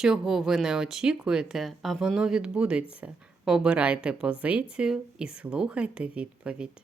Чого ви не очікуєте, а воно відбудеться. Обирайте позицію і слухайте відповідь.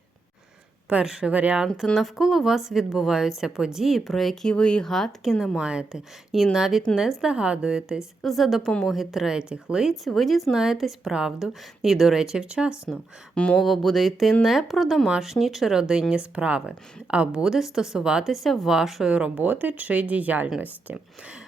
Перший варіант навколо вас відбуваються події, про які ви і гадки не маєте, і навіть не здогадуєтесь. За допомоги третіх лиць ви дізнаєтесь правду і, до речі, вчасно. Мова буде йти не про домашні чи родинні справи, а буде стосуватися вашої роботи чи діяльності.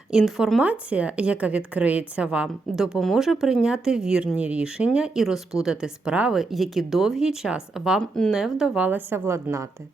Інформація, яка відкриється вам, допоможе прийняти вірні рішення і розплутати справи, які довгий час вам не вдавалося владнати.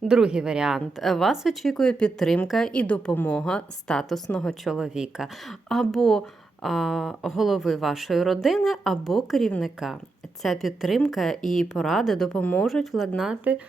Другий варіант. Вас очікує підтримка і допомога статусного чоловіка або а, голови вашої родини, або керівника. Ця підтримка і поради допоможуть владнати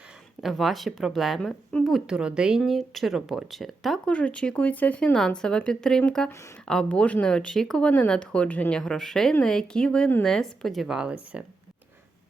ваші проблеми, будь-то родинні чи робочі. Також очікується фінансова підтримка або ж неочікуване надходження грошей, на які ви не сподівалися.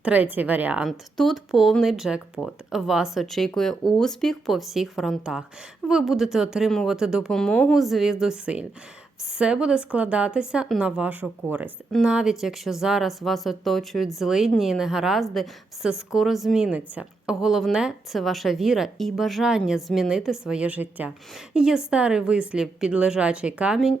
Третій варіант. Тут повний джекпот. Вас очікує успіх по всіх фронтах. Ви будете отримувати допомогу звіздусиль. Все буде складатися на вашу користь. Навіть якщо зараз вас оточують злидні і негаразди, все скоро зміниться. Головне це ваша віра і бажання змінити своє життя. Є старий вислів під лежачий камінь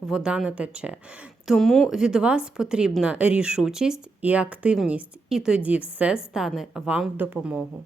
вода не тече. Тому від вас потрібна рішучість і активність, і тоді все стане вам в допомогу.